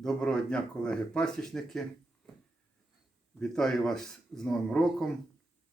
Доброго дня, колеги-пасічники. Вітаю вас з Новим роком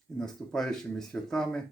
і наступаючими святами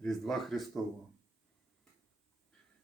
Різдва Христового.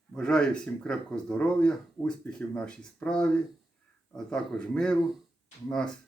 Бажаю всім крепкого здоров'я, успіхів в нашій справі, а також миру в нас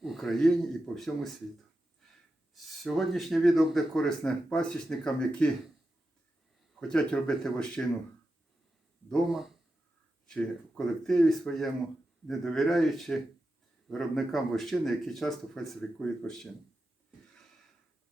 в Україні і по всьому світу. Сьогоднішнє відео буде корисне пасічникам, які хочуть робити вощину вдома чи в колективі своєму, не довіряючи виробникам вощини, які часто фальсифікують вощину.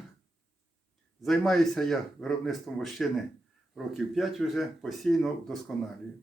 Займаюся я виробництвом вощини років 5 вже, постійно вдосконалюю.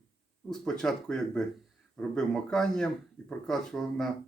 Ну, спочатку якби робив маканням і прокачував на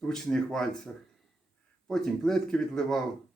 ручних вальцях. Потім плитки відливав.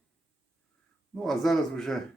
Ну, а зараз вже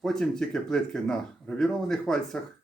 потім тільки плитки на гравірованих вальцях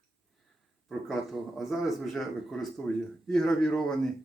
прокатував, а зараз вже використовую і гравіровані,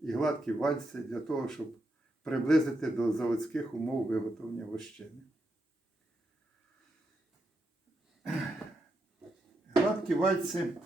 і гладкі вальці для того, щоб приблизити до заводських умов виготовлення вощини. Гладкі вальці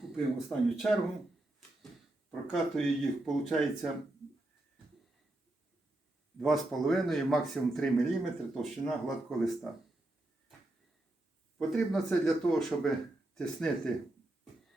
купив останню чергу, прокатую їх, виходить, 2,5, максимум 3 мм товщина гладкого листа. Потрібно це для того, щоб тиснити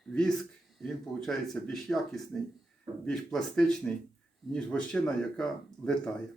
віск, він виходить більш якісний, більш пластичний, ніж вощина, яка летає.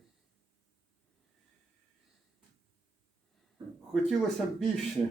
Хотілося б більше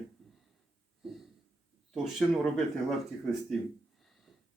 товщину робити гладких листів,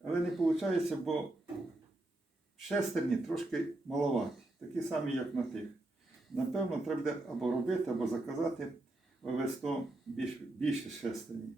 але не виходить, бо шестерні трошки маловаті, такі самі, як на тих. Напевно, треба або робити, або заказати ВВ100 більше шестерні.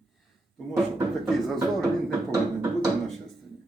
Тому що такий зазор він не повинен бути на шестерні.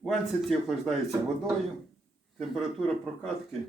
Вальці ці охлаждаються водою. Температура прокатки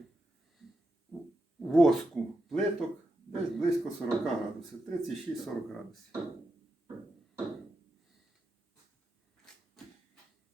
воску плиток десь близько 40 градусів, 36-40 градусів.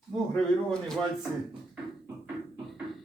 Ну, гравіровані вальці,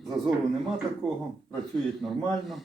зазору нема такого, працюють нормально.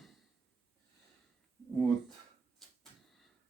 От.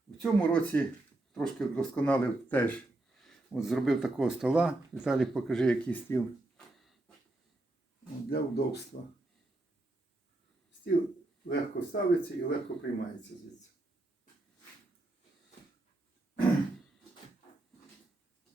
В цьому році трошки вдосконалив теж. От зробив такого стола. Віталій, покажи, який стіл. От Для удобства. Стіл легко ставиться і легко приймається звідси.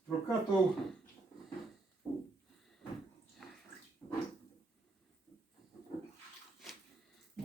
Прокатував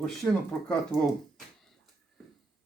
вощину прокатував,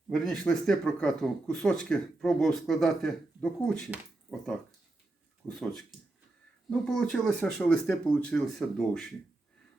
верніше листи прокатував, кусочки пробував складати до кучі, отак, кусочки. Ну, вийшло, що листи вийшли довші.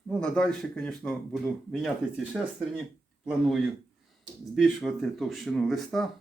Ну, надалі, звісно, буду міняти ці шестерні, планую збільшувати товщину листа.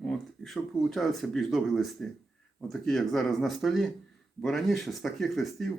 От, І щоб вийшло більш довгі листи. Отакі, як зараз на столі. Бо раніше з таких листів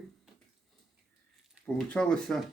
получалося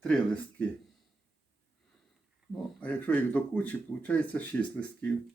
три листки. Ну, а якщо їх до кучі, виходить 6 листків.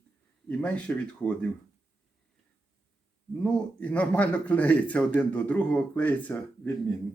І менше відходів. Ну, і нормально клеїться один до другого, клеїться відмінно.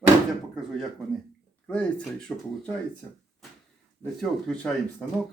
Ось я покажу, як вони клеяться і що виходить. Для цього включаємо станок.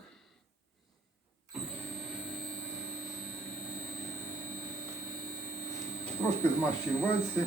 Трошки змащуємо вальці.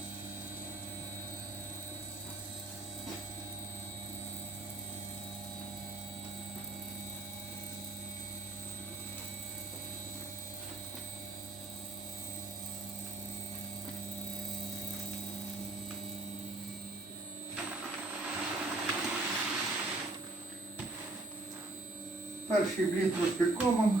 Перший блін трошки комом.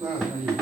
Зараз їх.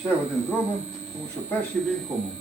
Ще один зробимо. Тому що перший він кому?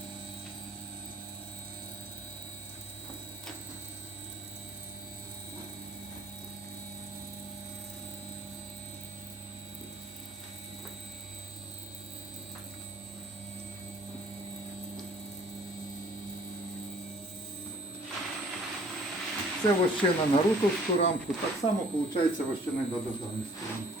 Це вощина на рутовську рамку. Так само виходить вощина й до додавницьку рамку.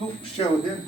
Ну, ще один.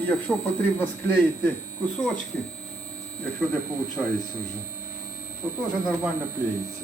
І якщо потрібно склеїти кусочки, якщо де виходить вже, то теж нормально клеїться.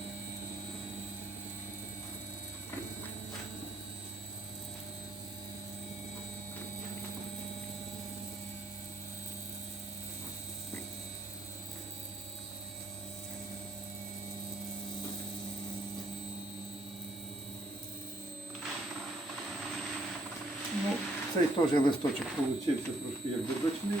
Ну, цей теж листочок получився трошки як дозначний.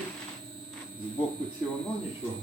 З боку цього нічого.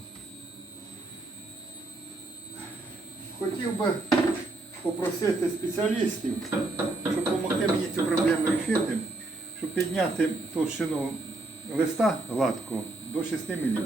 Хотів би попросити спеціалістів, щоб допомогти мені цю проблему рішити, щоб підняти товщину листа гладкого до 6 мм.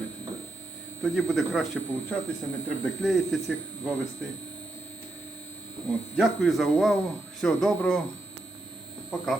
Тоді буде краще получатися, не треба клеїти ці два листи. От. Дякую за увагу. Всього доброго. Пока.